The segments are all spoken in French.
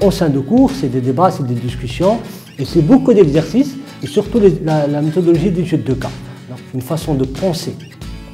Au sein de cours, c'est des débats, c'est des discussions, et c'est beaucoup d'exercices, et surtout la, la, méthodologie d'études de cas. Donc, une façon de penser.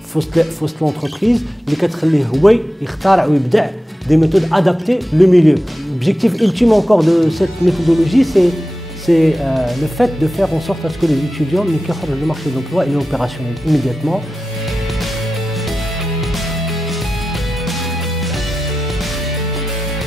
Fausse l'entreprise, les quatre les des méthodes adaptées le milieu. L'objectif ultime encore de cette méthodologie, c'est euh, le fait de faire en sorte à ce que les étudiants les ne le marché de l'emploi et opérationnel immédiatement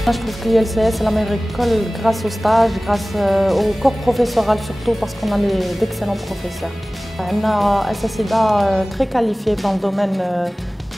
Je trouve que l'ILCS est la meilleure école grâce au stage, grâce euh, au corps professoral surtout parce qu'on a d'excellents professeurs. On a un SSIDA euh, très qualifié dans le domaine euh,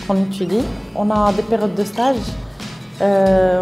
qu'on étudie. On a des périodes de stage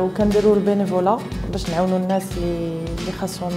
وكنديروا البينيفولا باش نعاونوا الناس اللي خاصهم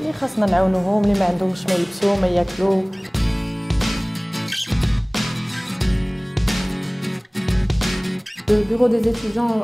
اللي خاصنا نعاونوهم اللي ما عندهمش ما يلبسوا ما ياكلوا Le bureau des étudiants,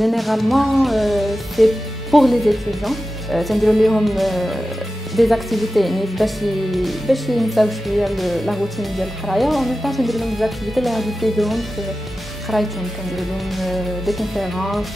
généralement, euh, c'est pour les étudiants. تنديروا لهم des activités يعني باش باش ينساو شويه لا روتين ديال القرايه و ميم طون تندير لهم des activités اللي غادي تفيدهم في قرايتهم كندير لهم دي كونفيرونس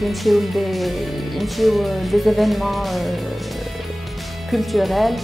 كيمشيو يمشيو دي زيفينمون culturel.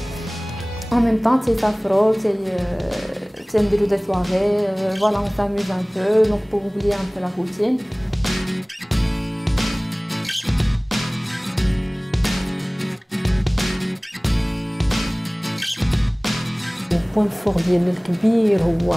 En même temps, c'est afro, نديرو دي سواري فوالا اون ان بو دونك بوغ اوبليي ان بو لا روتين البوان فور ديالنا الكبير هو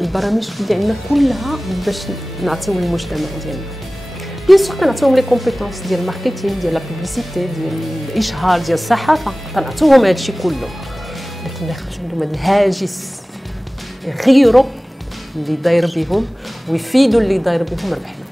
البرامج اللي عندنا كلها باش نعطيو للمجتمع ديالنا بيان سور كنعطيوهم لي كومبيتونس ديال الماركتينغ ديال لا بوبليسيتي ديال الاشهار ديال الصحافه كنعطيوهم هادشي كله لكن ما عندهم هذا الهاجس يغيروا اللي داير بهم ويفيدوا اللي داير بهم ربحنا.